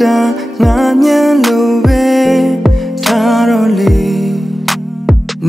တာငါညံလိုပဲထားတော့လေ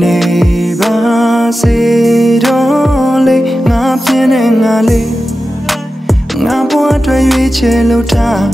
နေပါစေတော့လေငါပြင်းနေငါလေးငါဘဝတွေ့ရွေးချယ်လို့ထား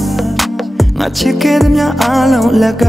ငါချစ်ခဲ့သမျှအားလုံးလက်က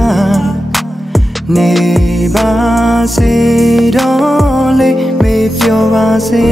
နေပါစေတော့လေမေပြောပါစေ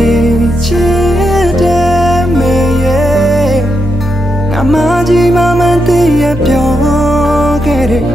ချစ် မမသိရပြောခဲ့တယ်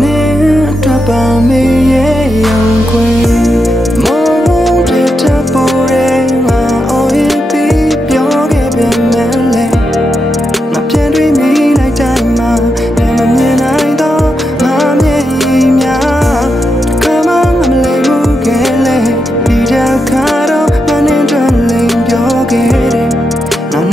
နေတော့ပါမေရဲ့ရောင်ခွေ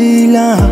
ကြည်လား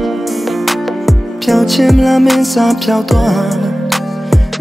ဖြောင်းချင်မလားမင်းစားဖြောင်းသွား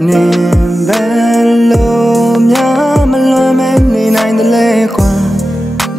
နေဘယ်လိုများမလွန်မဲနေနိုင်တယ်လဲကွာ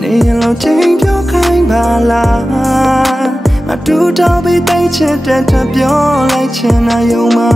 နေရင်လို့ချိန်ပြောခိုင်းပါလားအတူတော်ပြီးတိတ်ချစ်တဲ့ထပြောလိုက်ချင်တာယုံမှာ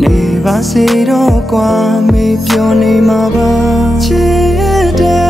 နေပါစေတော့ကွာမေးပြောနေမှာပါချစ်တဲ့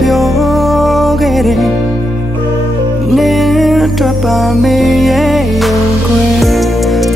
ပြောခဲ့တယ်နင်းအတွက်ပါမေးရဲ့ယုံခွဲ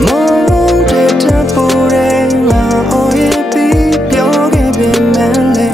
မုန်းတဲ့တပူတဲ့ငါအော်ရဲ့ပြီးပြောခဲ့ပြန်မှန်းလေ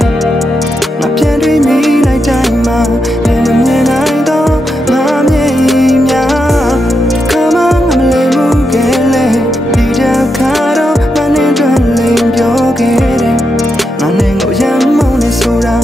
မပြန်တွေ့မိလိုက်တိုင်းမှာလည်းမမြင်နိုင်တော့မမြင်များခမငါမလေးမှုကလေးဒီတခါတော့မနဲ့တွင်လိမ်ပြောခဲ့တယ်မနဲ့ကိုရမ်းမုန်းနေဆိုတာ